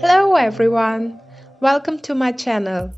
Hello everyone, welcome to my channel.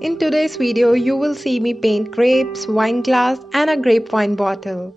In today's video, you will see me paint grapes, wine glass and a grape wine bottle.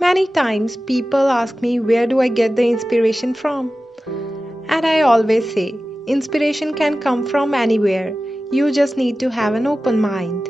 Many times people ask me where do I get the inspiration from? And I always say, inspiration can come from anywhere. You just need to have an open mind.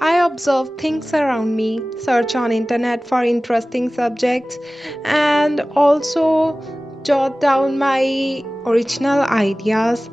I observe things around me, search on internet for interesting subjects and also jot down my original ideas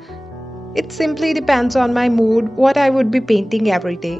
it simply depends on my mood what I would be painting every day.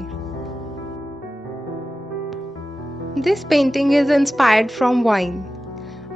This painting is inspired from wine.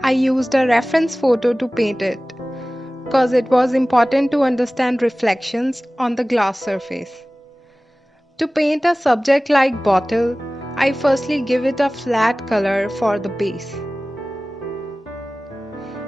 I used a reference photo to paint it because it was important to understand reflections on the glass surface. To paint a subject like bottle, I firstly give it a flat color for the base.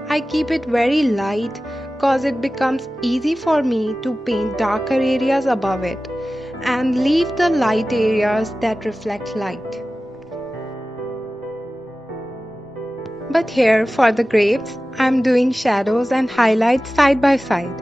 I keep it very light cause it becomes easy for me to paint darker areas above it and leave the light areas that reflect light. But here for the grapes, I'm doing shadows and highlights side by side.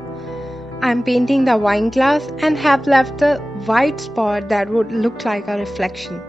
I'm painting the wine glass and have left a white spot that would look like a reflection.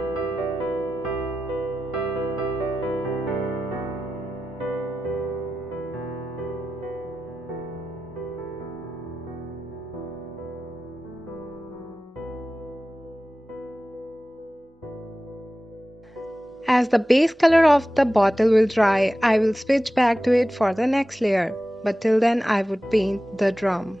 As the base color of the bottle will dry, I will switch back to it for the next layer. But till then I would paint the drum.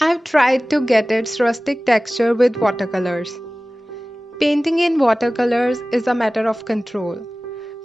I've tried to get its rustic texture with watercolors. Painting in watercolors is a matter of control.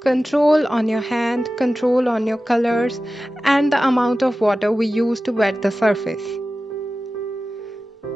Control on your hand, control on your colors, and the amount of water we use to wet the surface.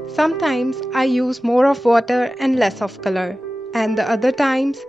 Sometimes I use more of water and less of color, and the other times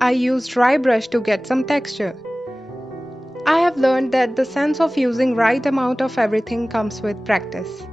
I use dry brush to get some texture. I have learned that the sense of using right amount of everything comes with practice.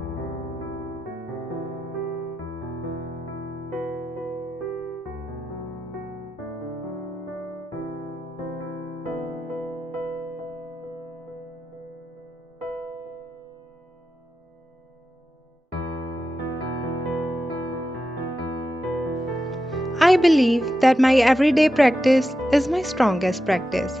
I believe that my everyday practice is my strongest practice.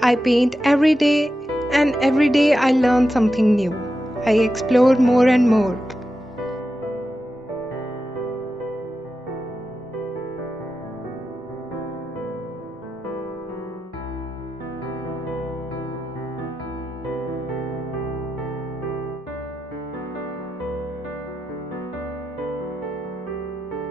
I paint every day, and every day I learn something new. I explore more and more.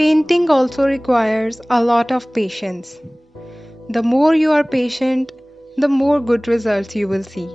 Painting also requires a lot of patience. The more you are patient, the more good results you will see.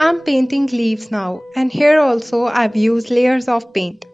I'm painting leaves now and here also I've used layers of paint.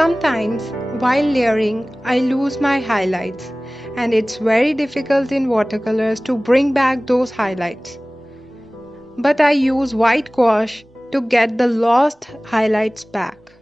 Sometimes, while layering, I lose my highlights, and it's very difficult in watercolors to bring back those highlights. But I use white gouache to get the lost highlights back.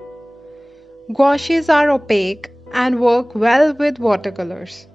Gouaches are opaque and work well with watercolors.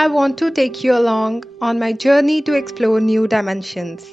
I want to take you along on my journey to explore new dimensions.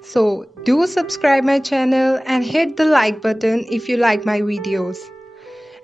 So, do subscribe my channel and hit the like button if you like my videos.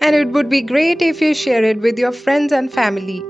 And it would be great if you share it with your friends and family.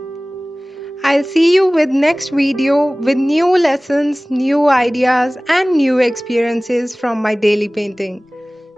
I'll see you with next video with new lessons, new ideas and new experiences from my daily painting.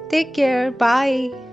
Take care. Bye.